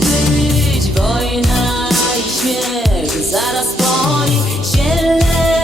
być wojna i śmierć Zaraz po zieleni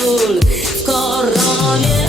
król w koronie.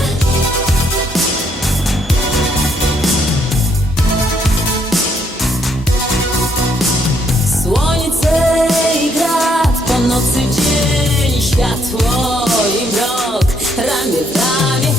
Słońce i grad, po nocy dzień Światło i mrok, ramię w ramię.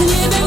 не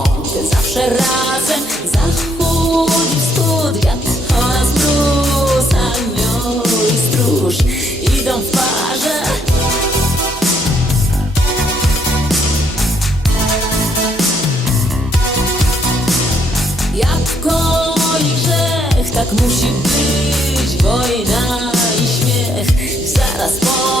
musi być Wojna i śmiech, zaraz po